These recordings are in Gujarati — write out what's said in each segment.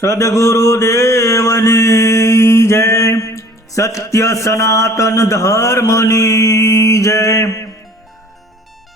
સદગુરુદેવની જય સત્ય સનાતન ધર્મની જય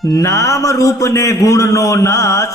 નામ રૂપને ગુણનો નાશ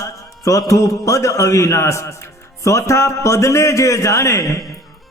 ચોથું પદ અવિનાશ ચોથા પદને જે જાણે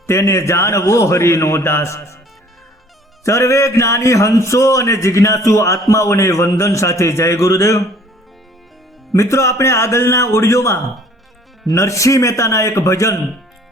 તેને જાણવો હરિનો દાસ. સર્વે જ્ઞાની હંસો અને જિજ્ઞાસુ આત્માઓને વંદન સાથે જય ગુરુદેવ. મિત્રો, આપણે આગળના ઓડિયોમાં નરસિંહ મહેતાના એક ભજન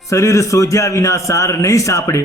શરીર સોજ્યા વિના સાર નહીં સાંપડે.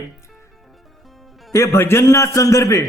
એ ભજનના સંદર્ભે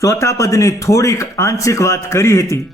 ચોથા પદની થોડીક આંશિક વાત કરી હતી.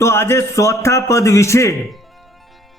તો આજે ચોથા પદ વિશે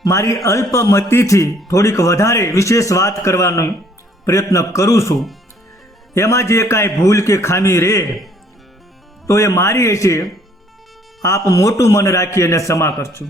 મારી અલ્પમતીથી થોડીક વધારે વિશેષ વાત કરવાનો પ્રયત્ન કરું છું. એમાં જે કાંઈ ભૂલ કે ખામી રહે, તો એ મારી હશે. આપ મોટું મન રાખી અને ક્ષમા કરજો.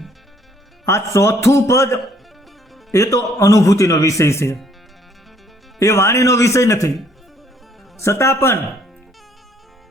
આ ચોથું પદ એ તો અનુભૂતિનો વિષય છે. એ વાણીનો વિષય નથી. છતાં પણ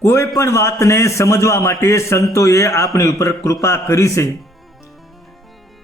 કોઈ પણ વાતને સમજવા માટે સંતોએ આપણી ઉપર કૃપા કરી છે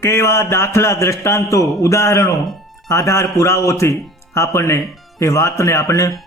કે એવા દાખલા દ્રષ્ટાંતો, ઉદાહરણો, આધાર પુરાવોથી આપણને એ વાતને આપણને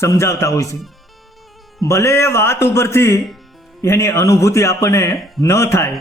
સમજાવતા હોય છે. ભલે એ વાત ઉપરથી એની અનુભૂતિ આપણને ન થાય,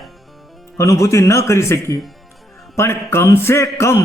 અનુભૂતિ ન કરી શકીએ પણ કમસે કમ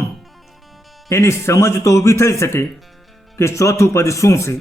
એની સમજ તો ઊભી થઈ શકે કે ચોથું પદ શું છે.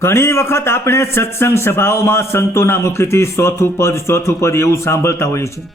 ઘણી વખત આપણે સત્સંગ સભાઓમાં સંતોના મુખેથી ચોથું પદ ચોથું પદ એવું સાંભળતા હોઈએ છીએ.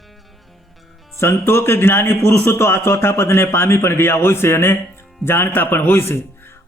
સંતો કે જ્ઞાની પુરુષો તો આ ચોથા પદને પામી પણ ગયા હોય છે અને જાણતા પણ હોય છે.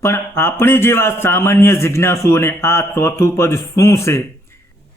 પણ આપણી જેવા સામાન્ય જિજ્ઞાસુઓને આ ચોથું પદ શું છે,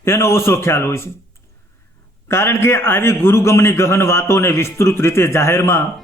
એનો ઓછો ખ્યાલ હોય છે. કારણ કે આવી ગુરુગમની ગહન વાતોને વિસ્તૃત રીતે જાહેરમાં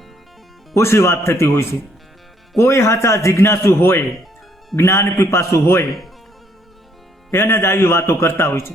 ઓછી વાત થતી હોય છે. કોઈ હાચા જિજ્ઞાસુ હોય, જ્ઞાન પીપાસુ હોય, એને જ આવી વાતો કરતા હોય છે.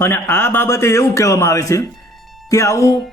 અને આ બાબતે એવું કહેવામાં આવે છે કે આવું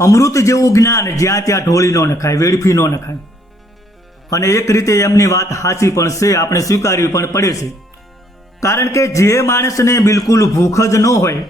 અમૃત જેવું જ્ઞાન જ્યાં ત્યાં ઢોળી ન નખાય, વેડફી ન નખાય. અને એક રીતે એમની વાત સાચી પણ છે, આપણે સ્વીકારવી પણ પડે છે. કારણ કે જે માણસને બિલકુલ ભૂખ જ ન હોય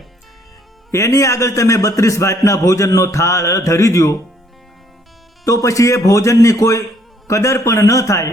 એની આગળ તમે બત્રીસ ભાતના ભોજનનો થાળ ધરી દો તો પછી એ ભોજનની કોઈ કદર પણ ન થાય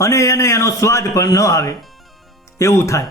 અને એને એનો સ્વાદ પણ ન આવે. એવું થાય.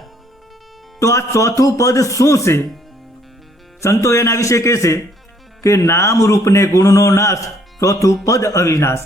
તો આ ચોથું પદ શું છે? સંતો એના વિશે કહે છે કે નામ રૂપને ગુણનો નાશ, ચોથું પદ અવિનાશ.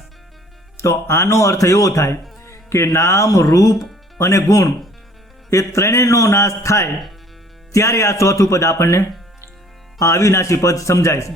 તો આનો અર્થ એવો થાય કે નામ, રૂપ અને ગુણ એ ત્રણેયનો નાશ થાય. ત્યારે આ ચોથું પદ આપણને આ અવિનાશી પદ સમજાય છે.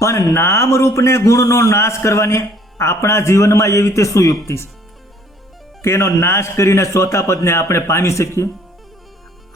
પણ નામ રૂપને ગુણનો નાશ કરવાની આપણા જીવનમાં એવી રીતે શું યુક્તિ છે? એનો નાશ કરીને ચોથા પદને આપણે પામી શકીએ.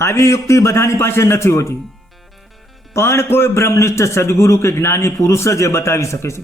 આવી યુક્તિ બધાની પાસે નથી હોતી. પણ કોઈ બ્રહ્મનિષ્ઠ સદગુરુ કે જ્ઞાની પુરુષ જ એ બતાવી શકે છે.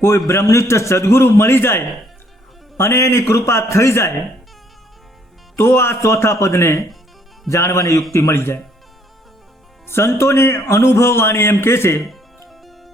કોઈ બ્રહ્મનિષ્ઠ સદગુરુ મળી જાય અને એની કૃપા થઈ જાય, તો આ ચોથા પદને જાણવાની યુક્તિ મળી જાય. સંતોની અનુભવવાણી એમ કહે છે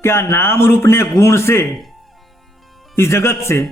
કે આ નામરૂપને ગુણ છે એ જગત છે,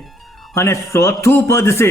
અને ચોથું પદ છે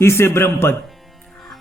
એ છે બ્રહ્મપદ.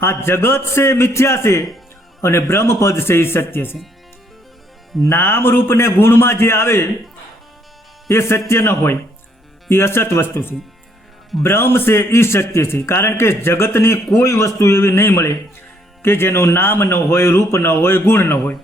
આ જગત છે, મિથ્યા છે, અને બ્રહ્મપદ છે એ સત્ય છે. નામ રૂપને ગુણમાં જે આવે, એ સત્ય ન હોય એ અસત વસ્તુ છે. બ્રહ્મ છે એ સત્ય છે, કારણ કે જગતની કોઈ વસ્તુ એવી નહીં મળે કે જેનું નામ ન હોય, રૂપ ન હોય, ગુણ ન હોય.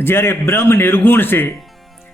જ્યારે બ્રહ્મ નિર્ગુણ છે,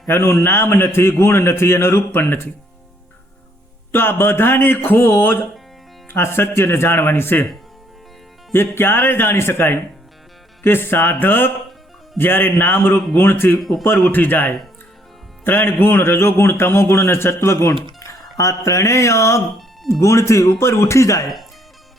એનું નામ નથી, ગુણ નથી, એનું રૂપ પણ નથી. તો આ બધાની ખોજ આ સત્યને જાણવાની છે. એ ક્યારે જાણી શકાય? કે સાધક જ્યારે નામરૂપ ગુણથી ઉપર ઉઠી જાય, ત્રણ ગુણ, રજોગુણ, તમોગુણ અને સત્વગુણ, આ ત્રણેય ગુણથી ઉપર ઉઠી જાય,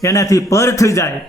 એનાથી પર થઈ જાય.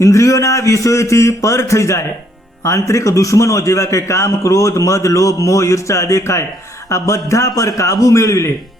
ઇન્દ્રિયોના વિષયોથી પર થઈ જાય. આંતરિક દુશ્મનો જેવા કે કામ, ક્રોધ, મદ, લોભ, મોહ, ઈર્ષા દેખાય. આ બધા પર કાબૂ મેળવી લે.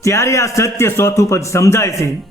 ત્યારે આ સત્ય ચોથું પદ સમજાય છે.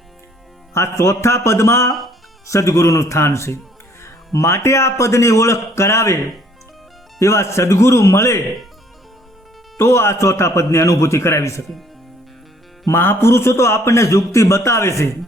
આ ચોથા પદમાં સદગુરુનું સ્થાન છે. માટે આ પદની ઓળખ કરાવે એવા સદગુરુ મળે તો આ ચોથા પદની અનુભૂતિ કરાવી શકે. મહાપુરુષો તો આપણને જુક્તિ બતાવે છે.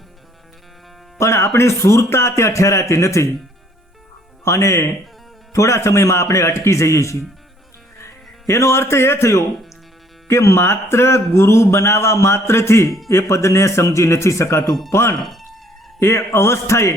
પણ આપણી સુરતા ત્યાં ઠેરાતી નથી. અને થોડા સમયમાં આપણે અટકી જઈએ છીએ. એનો અર્થ એ થયો કે માત્ર ગુરુ બનાવવા માત્રથી એ પદને સમજી નથી શકાતું, પણ એ અવસ્થાએ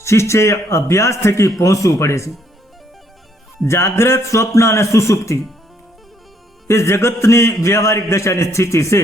શિષ્યએ અભ્યાસ થકી પહોંચવું પડે છે. જાગ્રત સ્વપ્ન અને સુસુપ્તિ એ જગતની વ્યવહારિક દશાની સ્થિતિ છે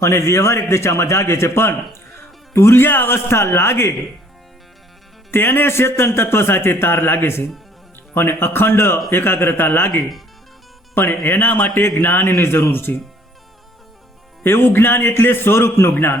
અને વ્યવહારિક દશામાં જાગે છે, પણ તુર્યા અવસ્થા લાગે તેને ચેતન તત્વ સાથે તાર લાગે છે અને અખંડ એકાગ્રતા લાગે, પણ એના માટે જ્ઞાનની જરૂર છે. એવું જ્ઞાન એટલે સ્વરૂપનું જ્ઞાન.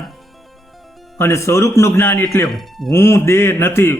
અને સ્વરૂપનું જ્ઞાન એટલે હું દેહ નથી,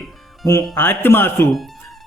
હું આત્મા છું,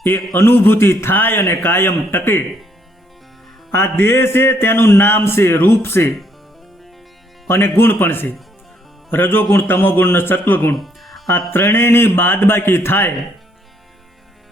એ અનુભૂતિ થાય અને કાયમ ટકે. આ દેહ છે, તેનું નામ છે, રૂપ છે અને ગુણ પણ છે. રજોગુણ તમોગુણ ને સત્વગુણ આ ત્રણેયની બાદબાકી થાય,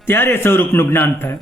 ત્યારે સ્વરૂપનું જ્ઞાન થાય.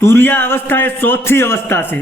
તુર્યા અવસ્થા એ ચોથી અવસ્થા છે.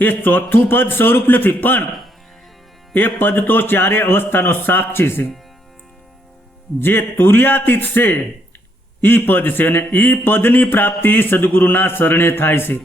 એ ચોથું પદ સ્વરૂપ નથી, પણ એ પદ તો ચારે અવસ્થાનો સાક્ષી છે. જે તુર્યાતીત છે એ પદ છે અને એ પદની પ્રાપ્તિ સદગુરુના શરણે થાય છે.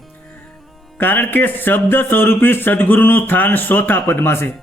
કારણ કે શબ્દ સ્વરૂપી સદગુરુનું સ્થાન ચોથા પદમાં છે.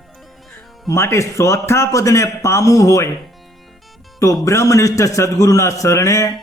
માટે ચોથા પદને પામવું હોય તો બ્રહ્મનિષ્ઠ સદગુરુના શરણે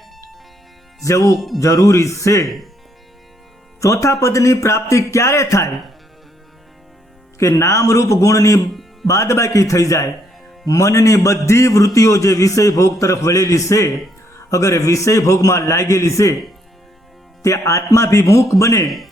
જવું જરૂરી છે. ચોથા પદની પ્રાપ્તિ ક્યારે થાય? કે નામરૂપ ગુણની બાદબાકી થઈ જાય. મનની બધી વૃત્તિઓ જે વિષય ભોગ તરફ વળેલી છે, અગર વિષય ભોગમાં લાગેલી છે, તે આત્માભિમુખ બને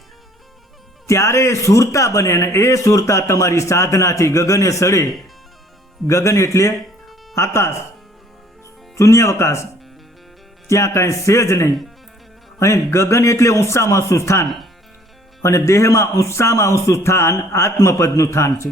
ત્યારે એ સુરતા બને અને એ સુરતા તમારી સાધનાથી ગગને સડે. ગગન એટલે આકાશ, શૂન્યાવકાશ. ત્યાં કાંઈ છે જ નહીં. અહીં ગગન એટલે ઊંચામાં ઊંચું સ્થાન. અને દેહમાં ઊંચામાં ઊંચું સ્થાન આત્મપદનું સ્થાન છે.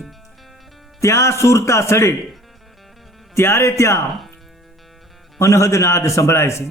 ત્યાં સુરતા સડે. ત્યારે ત્યાં અનહદ નાદ સંભળાય છે.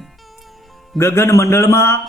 ગગન મંડળમાં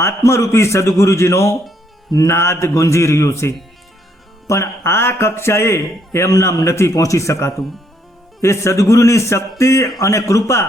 આત્મરૂપી સદગુરુજીનો નાદ ગુંજી રહ્યું છે. પણ આ કક્ષાએ એમ નામ નથી પહોંચી શકાતું. એ સદગુરુની શક્તિ અને કૃપા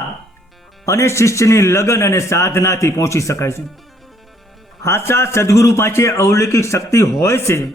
અને શિષ્યની લગન અને સાધનાથી પહોંચી શકાય છે. આશા સદગુરુ પાસે અવલૌકિક શક્તિ હોય છે,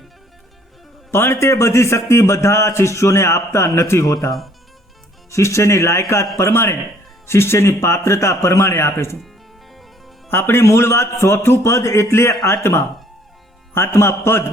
પણ તે બધી શક્તિ બધા શિષ્યોને આપતા નથી હોતા. શિષ્યની લાયકાત પ્રમાણે, શિષ્યની પાત્રતા પ્રમાણે આપે છે. આપણી મૂળ વાત ચોથું પદ એટલે આત્મા. આત્મા પદ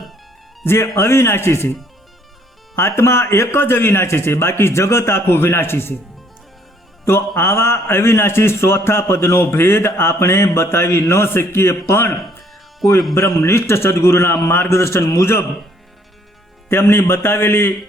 જે અવિનાશી છે. આત્મા એક જ અવિનાશી છે, બાકી જગત આખું વિનાશી છે. તો આવા અવિનાશી ચોથા પદનો ભેદ આપણે બતાવી ન શકીએ, પણ કોઈ બ્રહ્મનિષ્ઠ સદગુરુના માર્ગદર્શન મુજબ તેમની બતાવેલી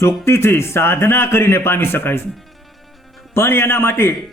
જોક્તિથી સાધના કરીને પામી શકાય છે. પણ એના માટે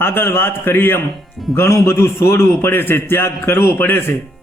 આગળ વાત કરી એમ, ઘણું બધું છોડવું પડે છે, ત્યાગ કરવો પડે છે.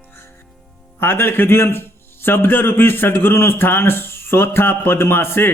આગળ કીધું એમ, શબ્દરૂપી સદગુરુનું સ્થાન ચોથા પદમાં છે.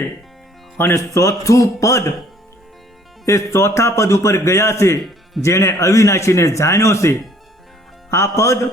અને ચોથું પદ એ ચોથા પદ ઉપર ગયા છે, જેણે અવિનાશીને જાણ્યો છે. આ પદ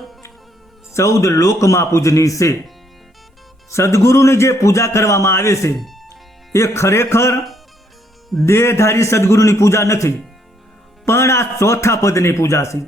ચૌદ લોકમાં પૂજની છે. સદગુરુની જે પૂજા કરવામાં આવે છે, એ ખરેખર દેહધારી સદગુરુની પૂજા નથી, પણ આ ચોથા પદની પૂજા છે.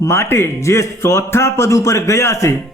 માટે જે ચોથા પદ ઉપર ગયા છે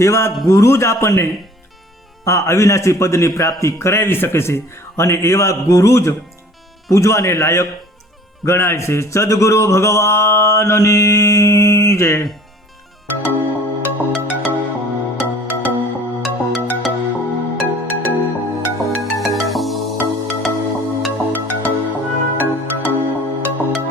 એવા ગુરુ જ આપણને આ અવિનાશી પદની પ્રાપ્તિ કરાવી શકે છે અને એવા ગુરુ જ પૂજવાને લાયક ગણાય છે. સદગુરુ ભગવાનની જય.